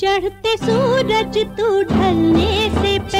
चढ़ते सूरज तू ढलने से पहले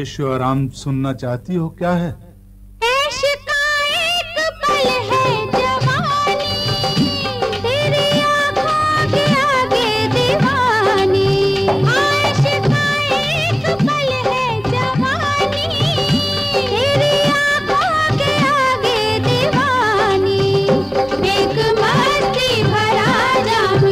ऐशो आराम सुनना चाहती हो क्या है?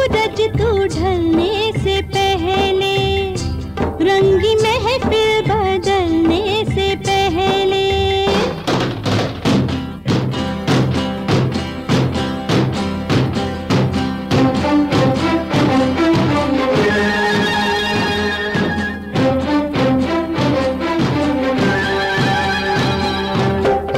सूरज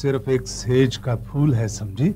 सिर्फ़ एक सेज का फूल है समझी?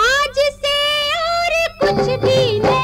आज से और कुछ भी नहीं।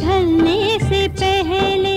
ढलने से पहले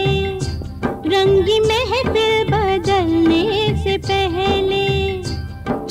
रंगी महफिल बदलने से पहले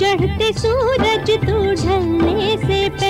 चढ़ते सूरज तू ढलने से पहले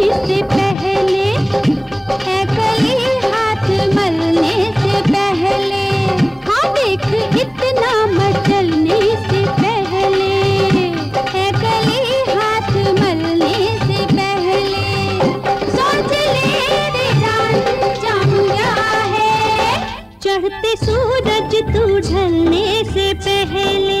पहले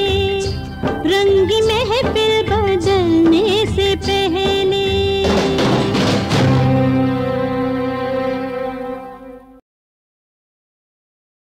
रंग महफिल